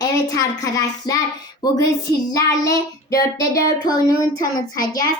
Evet arkadaşlar, bugün sizlerle 4'te 4 oyununu tanıtacağız.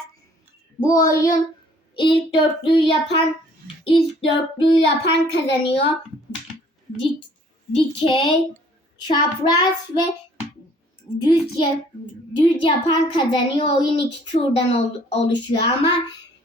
Bu oyun ilk dörtlüyü yapan ilk dörtlüyü yapan kazanıyor. Dik, dikey, çapraz ve düz düz yapan kazanıyor. Oyun iki turdan ol- oluşuyor ama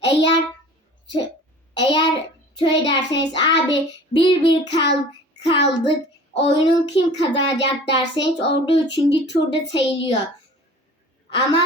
eğer eğer şöyle derseniz abi bir bir kal, kaldık oyunun kim kazanacak derseniz orada üçüncü turda sayılıyor. Ama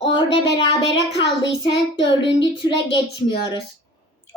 orada berabere kaldıysanız dördüncü tura geçmiyoruz.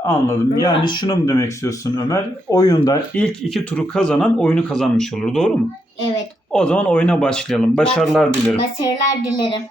Anladım. Değil mi? Yani şunu mu demek istiyorsun Ömer? Oyunda ilk iki turu kazanan oyunu kazanmış olur. Doğru mu? Evet. O zaman oyuna başlayalım. Başarılar dilerim. Başarılar dilerim.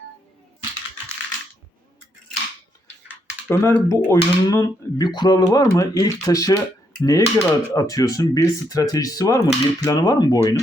Ömer bu oyunun bir kuralı var mı? İlk taşı neye göre at- atıyorsun? Bir stratejisi var mı? Bir planı var mı bu oyunun?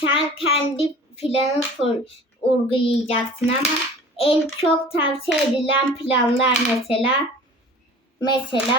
Sen kendi planı kur, uygulayacaksın ama en çok tavsiye edilen planlar mesela mesela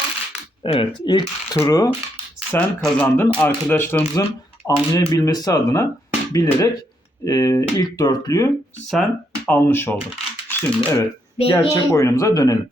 Evet. ilk turu sen kazandın. Arkadaşlarımızın anlayabilmesi adına bilerek e, ilk dörtlüyü sen almış oldun. Şimdi evet. Benim- Gerçek oyunumuza dönelim.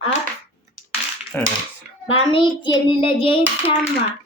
at Evet. Bana ilk yenileceğin sen var.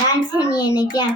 Ben seni yeneceğim.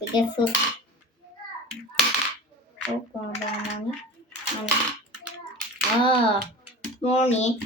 Bir de sus. Çok pardon. Aa, morning.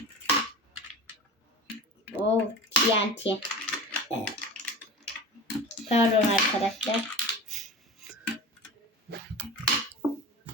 Oh, TNT. Pardon arkadaşlar.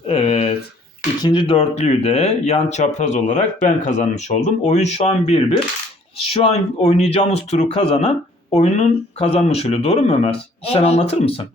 Evet. İkinci dörtlüyü de yan çapraz olarak ben kazanmış oldum. Oyun şu an 1-1. Şu an oynayacağımız turu kazanan oyunun kazanmış oluyor. Doğru mu Ömer? Sen Evet. anlatır mısın?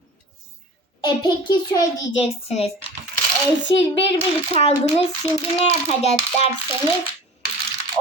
E peki şöyle diyeceksiniz. E, siz bir bir kaldınız. Şimdi ne yapacağız derseniz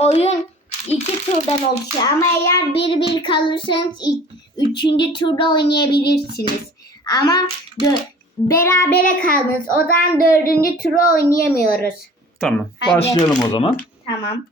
oyun iki turdan oluşuyor. Ama eğer bir bir kalırsanız ilk- üçüncü turda oynayabilirsiniz. Ama dö- berabere kaldınız. O zaman dördüncü turu oynayamıyoruz. Tamam. Hadi. Başlayalım o zaman. Tamam.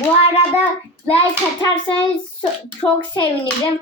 Bu arada like atarsanız çok sevinirim.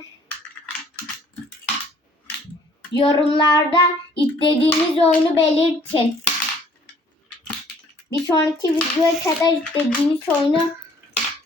Yorumlarda istediğiniz oyunu belirtin. Bir sonraki videoya kadar istediğiniz oyunu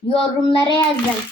yorumlara yazın.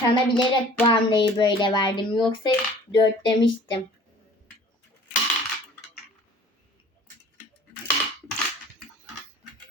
Sana bilerek bu hamleyi böyle verdim. Yoksa dört demiştim.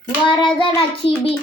Bu arada rakibi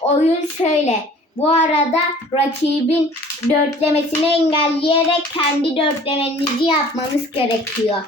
oyun şöyle. Bu arada rakibin dörtlemesini engelleyerek kendi dörtlemenizi yapmanız gerekiyor.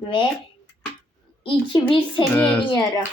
Ve 2-1 seni Evet. yeniyorum.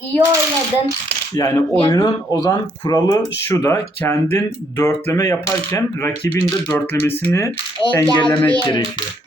İyi oynadın. Yani oyunun o zaman kuralı şu da kendin dörtleme yaparken rakibin de dörtlemesini engellemek gerekiyor.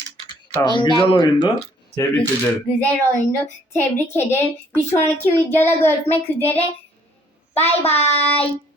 Tamam Engelle- güzel oyundu. Tebrik ederim. Güzel oyundu. Tebrik ederim. Bir sonraki videoda görüşmek üzere. Bay bay.